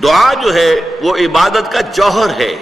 दुआ जो है, वो इबादत का जौहर है,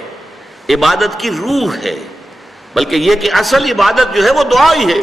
इबादत की रूह है, बल्कि यह कि असल इबादत जो है, वो दुआ ही है।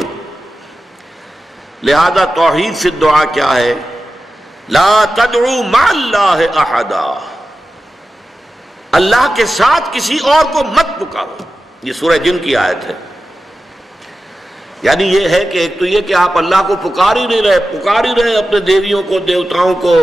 लिहाजा तोहहीद से दुआ क्या है? ला तदरू माल्लाह अहदा। अल्लाह के साथ किसी और को मत पुकारो। ये सूरह जिन की आयत है। यानी ये है कि एक तो ये कि आप अल्लाह को पुकार ही नहीं रहे, पुकार ही रहे अपने देवियों को, देवताओं को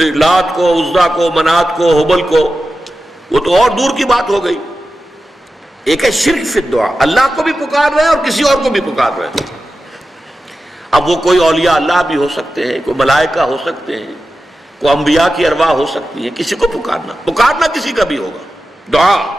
लात को, उज्जा को, मनात को, हबल को, वो तो और दूर की बात हो गई। एक है शिरक फिर दुआ। अल्लाह को भी पुकार रहे हैं और किसी और को भी पुकार रहे हैं। अब वो कोई औलिया अल्लाह भी हो सकते हैं, कोई मलाइका हो सकते हैं, कोई अम्बिया की अरवा हो सकती है, किसी को पुकारना। पुकारना किसी का भी होगा। दुआ।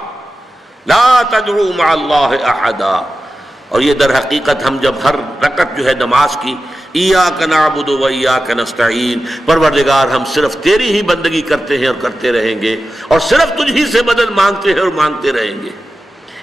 ला तजरू अल्लाह और ये दर हकीकत हम जब हर रकत जो है नमाज़ की ईया कनाबुद वैया कनस्तीन परवरदिगार, हम सिर्फ़ तेरी ही बंदगी करते हैं और करते रहेंगे और सिर्फ़ तुझ ही से मदद मांगते हैं और मांगते रहेंगे।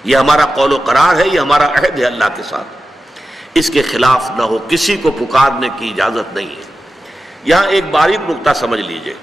ये हमारा कौल करार है, ये हमारा अहद है अल्लाह के साथ। इसके खिलाफ ना हो, किसी को पुकारने की इजाज़त नहीं है। यहाँ एक बारीक नुकता समझ लीजिए।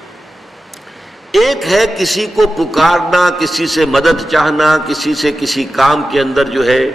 एक है किसी को पुकारना, किसी से मदद चाहना, किसी से किसी काम के अंदर जो है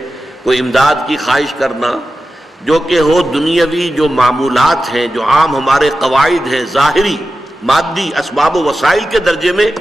कोई इमदाद की ख्वाहिश करना। जो कि हो दुनियावी, जो मामूलात हैं, जो आम हमारे कवायद हैं, ज़ाहरी, मादी इसबाब वसाइल के दर्जे में,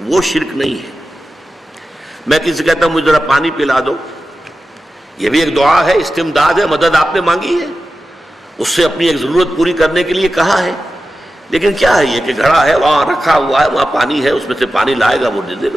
वो शिरक नहीं है। मैं किसी कहता हूँ, मुझे ज़रा पानी पिला दो। ये भी एक दुआ है, इस्तेमदाद है, मदद आपने मांगी है। उससे अपनी एक ज़रूरत पूरी करने के लिए कहा है। लेकिन क्या है ये कि घड़ा है, वहाँ रखा हुआ है, वहाँ पानी है, उसमें से पानी लाएगा, वो दे दे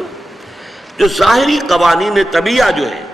जो ज़ाहरी कवानी तबिया जो है,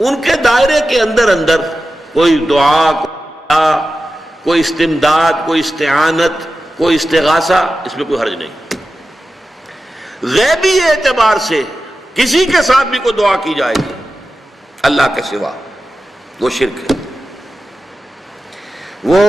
उनके दायरे के अंदर अंदर कोई दुआ, कोई इस्तेमदाद, कोई इस्तेआनत, कोई इस्तेगासा, इसमें कोई हर्ज नहीं। गैबी एतबार से किसी के साथ भी कोई दुआ की जाएगी, अल्लाह के सिवा, वो शिरक है। वो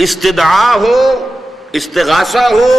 इस्तदा हो, इस्तेगासा हो,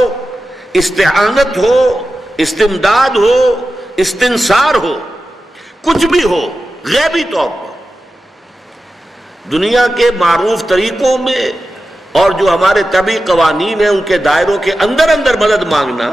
इस्तेआनत हो, इस्तेमदाद हो इस्तसार हो, कुछ भी हो, गैबी तौर पर। दुनिया के मारूफ तरीकों में और जो हमारे तभी कवानीन है, उनके दायरों के अंदर अंदर मदद मांगना,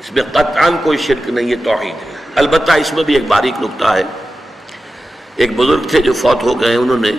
इसमें कतान कोई शिरक नहीं है तोहहीद है। अलबत् इसमें भी एक बारीक नुकता है। एक बुज़ुर्ग थे जो फौत हो गए उन्होंने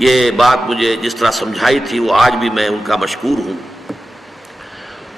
ये बात मुझे जिस तरह समझाई थी, वो आज भी मैं उनका मशहूर हूँ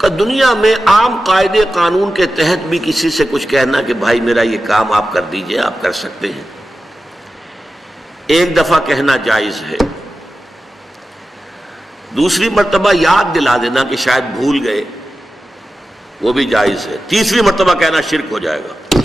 का दुनिया में आम कायदे कानून के तहत भी किसी से कुछ कहना कि, भाई मेरा ये काम आप कर दीजिए, आप कर सकते हैं। एक दफ़ा कहना जायज़ है। दूसरी मरतबा याद दिला देना कि शायद भूल गए, वो भी जायज़ है। तीसरी मरतबा कहना शिरक हो जाएगा।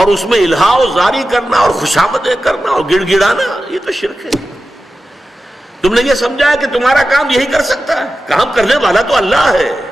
और उसमें इल्हाव जारी करना और खुशामदें करना और गिड़गिड़ाना, ये तो शिरक है। तुमने ये समझा है कि तुम्हारा काम यही कर सकता है। काम करने वाला तो अल्लाह है।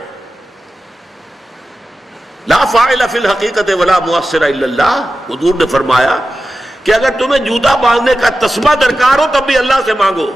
ला फ़ाइल हकीकत वला मुसर हजूर ने फरमाया कि अगर तुम्हें जूता बांधने का तस्मा दरकार हो, तब भी अल्लाह से मांगो।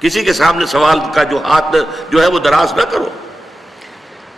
किसी के सामने सवाल का जो हाथ जो है वो दराज ना करो।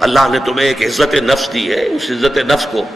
अल्लाह ने तुम्हें एक इज़्ज़त नफ्स दी है। उस इज़्ज़त नफ्स को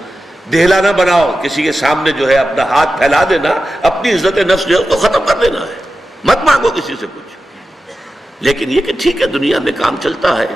देहला ना बनाओ। किसी के सामने जो है अपना हाथ फैला देना, अपनी इज़्ज़त नफ्स जो है उसको ख़त्म कर देना है। मत मांगो किसी से कुछ। लेकिन ये कि ठीक है, दुनिया में काम चलता है।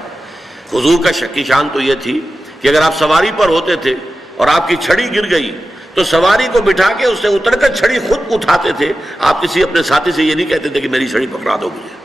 हजूर का शक्की शान तो ये थी कि अगर आप सवारी पर होते थे और आपकी छड़ी गिर गई तो सवारी को बिठा के उससे उतरकर छड़ी खुद उठाते थे। आप किसी अपने साथी से ये नहीं कहते थे कि मेरी छड़ी पकड़ा दो मुझे।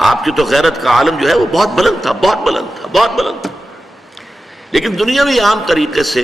आपकी तो गैरत का आलम जो है वो बहुत बुलंद था, बहुत बुलंद था, बहुत बुलंद था। लेकिन दुनिया में आम तरीके से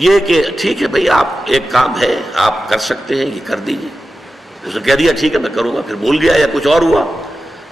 ये कि ठीक है भाई, आप एक काम है, आप कर सकते हैं, ये कर दीजिए। उसने कह दिया, ठीक है, मैं करूँगा। फिर भूल गया, या कुछ और हुआ?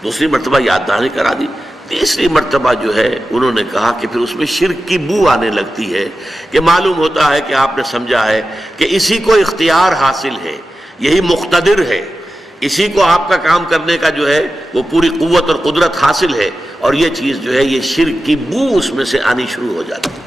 दूसरी मरतबा याददानी करा दी। तीसरी मरतबा जो है, उन्होंने कहा कि फिर उसमें शिर की बू आने लगती है कि मालूम होता है कि आपने समझा है कि इसी को इख्तियार हासिल है, यही मुख्तर है। इसी को आपका काम करने का जो है, वो पूरी कुत और कुदरत हासिल है और ये चीज़ जो है, ये शिर की बू उसमें से आनी शुरू हो जाती है।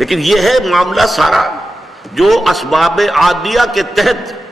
लेकिन यह है मामला सारा जो इसबाब आदिया के तहत,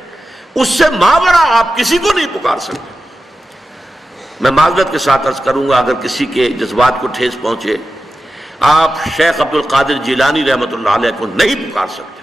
उससे मावरा आप किसी को नहीं पुकार सकते। मैं माजरत के साथ अर्ज़ करूँगा, अगर किसी के जज्बात को ठेस पहुँचे, आप शेख अब्दुल कादिर जिलानी रहमत को नहीं पुकार सकते।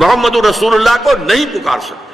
मोहम्मद रसूलुल्लाह को नहीं पुकार सकते।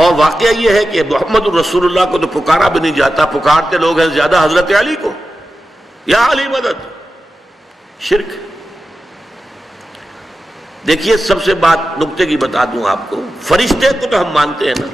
और वाक़ यह है कि मोहम्मद रसूलुल्लाह को तो पुकारा भी नहीं जाता। पुकारते लोग हैं ज़्यादा हज़रत अली को। या अली मदद। शिरक। देखिए, सबसे बात नुकते की बता दूँ आपको। फरिश्ते को तो हम मानते हैं ना।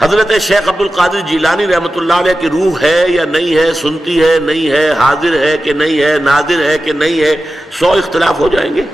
हज़रत शेख अब्दुल कादिर जिलानी रहमत की रूह है या नहीं है, सुनती है, नहीं है, हाजिर है कि नहीं है, नाजिर है कि नहीं है, सौ इख्तलाफ हो जाएँगे।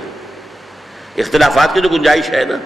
इख्तलाफात की तो गुंजाइश है ना।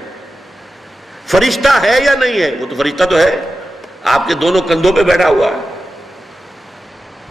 फरिश्ता है या नहीं है? वो तो फरिश्ता तो है। आपके दोनों कंधों पे बैठा हुआ है।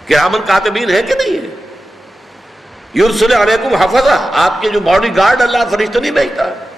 क्या अमन कातबीन है कि नहीं है? युरसलकुम हफजा। आपके जो बॉडी गार्ड अल्लाह फरिश्ता नहीं भेजता।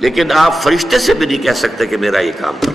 लेकिन आप फरिश्ते से भी नहीं कह सकते कि मेरा ये काम करो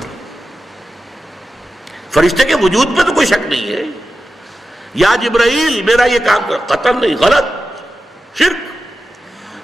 फरिश्ते के वजूद पे तो कोई शक नहीं है। या जिब्राइल, मेरा ये काम करो कतल नहीं, गलत। शिरक।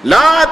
ला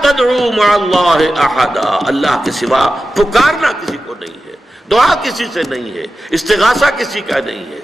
अहदा। अल्लाह के सिवा पुकारना किसी को नहीं है। दुआ किसी से नहीं है। इस्तेगासा किसी का नहीं है।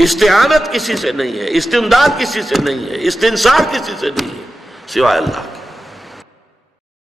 इस्तेआनत किसी से नहीं है। इस्तेमदाद किसी से नहीं है। इस्तेंसार किसी से नहीं है। सिवाय अल्लाह के।